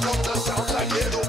la moda,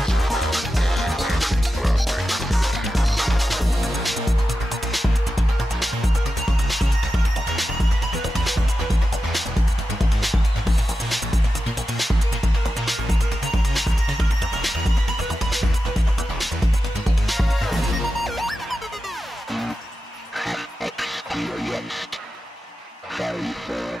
Five, four,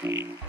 three.